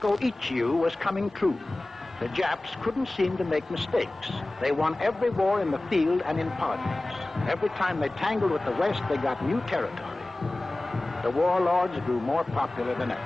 Hakko Ichiu was coming true. The Japs couldn't seem to make mistakes. They won every war in the field and in politics. Every time they tangled with the West, they got new territory. The warlords grew more popular than ever.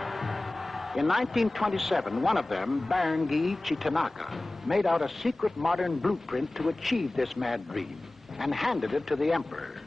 In 1927, one of them, Baron Giichi Tanaka, made out a secret modern blueprint to achieve this mad dream and handed it to the emperor.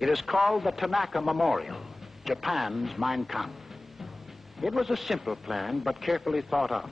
It is called the Tanaka Memorial, Japan's Mein Kampf. It was a simple plan, but carefully thought out.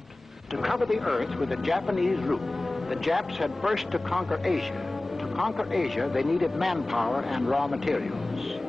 To cover the earth with a Japanese roof, the Japs had first to conquer Asia. To conquer Asia, they needed manpower and raw materials.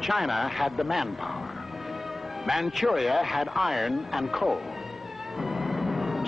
China had the manpower. Manchuria had iron and coal.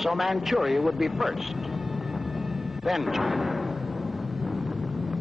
So Manchuria would be first, then China.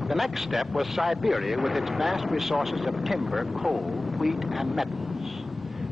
The next step was Siberia with its vast resources of timber, coal, wheat, and metals.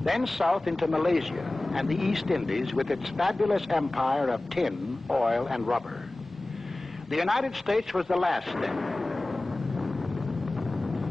Then south into Malaysia and the East Indies with its fabulous empire of tin, oil, and rubber. The United States was the last step.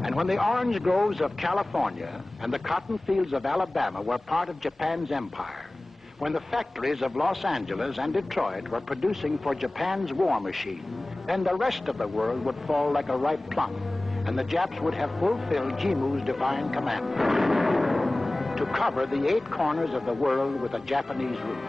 And when the orange groves of California and the cotton fields of Alabama were part of Japan's empire, when the factories of Los Angeles and Detroit were producing for Japan's war machine, then the rest of the world would fall like a ripe plum, and the Japs would have fulfilled Jimmu's divine commandment to cover the eight corners of the world with a Japanese roof.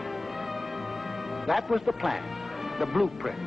That was the plan, the blueprint,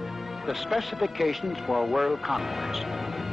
the specifications for world conquest.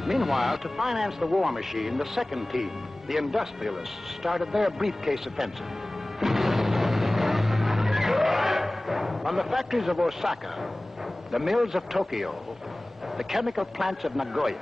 Meanwhile, to finance the war machine, the second team, the industrialists, started their briefcase offensive. From the factories of Osaka, the mills of Tokyo, the chemical plants of Nagoya,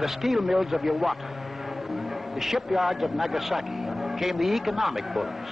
the steel mills of Yawata, the shipyards of Nagasaki, came the economic bullets.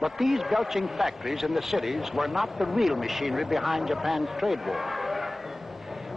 But these belching factories in the cities were not the real machinery behind Japan's trade war.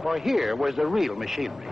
For here was the real machinery.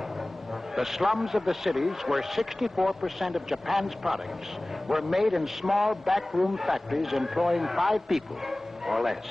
The slums of the cities, where 64% of Japan's products were made in small backroom factories employing five people or less.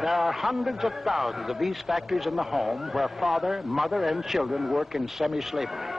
There are hundreds of thousands of these factories in the home where father, mother, and children work in semi-slavery.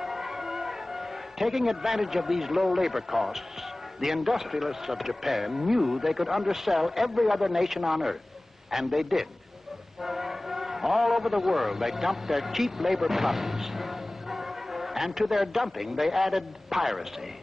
Taking advantage of these low labor costs, the industrialists of Japan knew they could undersell every other nation on earth, and they did. All over the world, they dumped their cheap labor products. And to their dumping, they added piracy.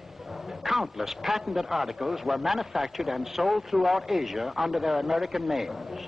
Countless patented articles were manufactured and sold throughout Asia under their American names.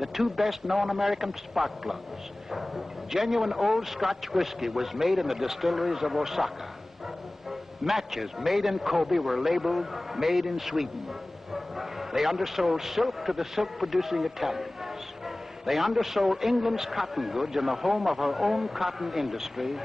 The two best-known American spark plugs. Genuine old Scotch whiskey was made in the distilleries of Osaka. Matches made in Kobe were labeled made in Sweden. They undersold silk to the silk-producing Italians. They undersold England's cotton goods in the home of her own cotton industry.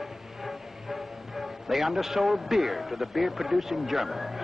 They undersold beer to the beer-producing Germans.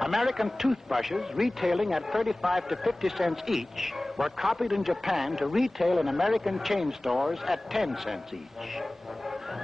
American toothbrushes, retailing at 35 to 50 cents each, were copied in Japan to retail in American chain stores at 10 cents each.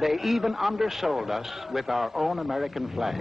They even undersold us with our own American flag.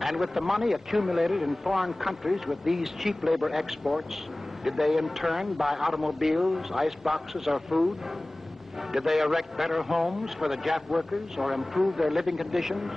And with the money accumulated in foreign countries with these cheap labor exports, did they in turn buy automobiles, ice boxes, or food? Did they erect better homes for the Jap workers or improve their living conditions?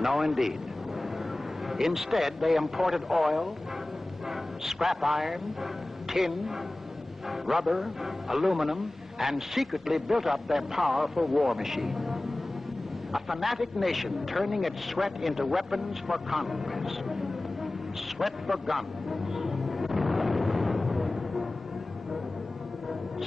No, indeed. Instead, they imported oil, scrap iron, tin, rubber, aluminum, and secretly built up their powerful war machine. A fanatic nation turning its sweat into weapons for conquest. Sweat for guns.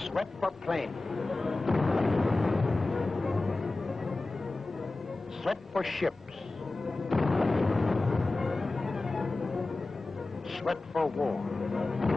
Sweat for planes. Sweat for ships. Sweat for war.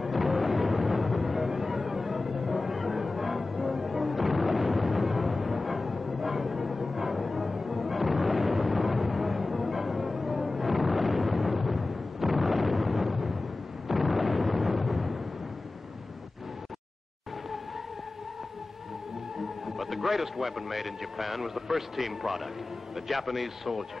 Greatest weapon made in Japan was the first team product, the Japanese soldier.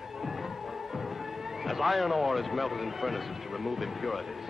As iron ore is melted in furnaces to remove impurities,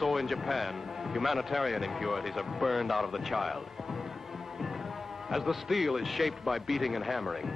so in Japan, humanitarian impurities are burned out of the child. As the steel is shaped by beating and hammering,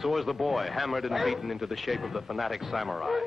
So is the boy, hammered and beaten into the shape of the fanatic samurai.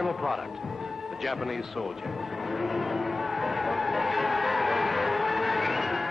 Final product, the Japanese soldier.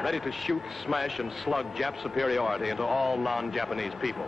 Ready to shoot, smash, and slug Jap superiority into all non-Japanese people.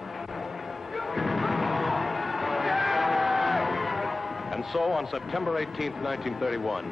And so on September 18, 1931,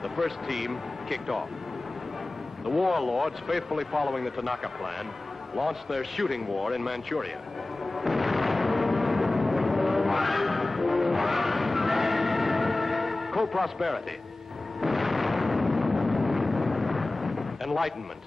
the first team kicked off. The warlords, faithfully following the Tanaka Plan, launched their shooting war in Manchuria. Co-prosperity. Enlightenment.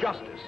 Justice.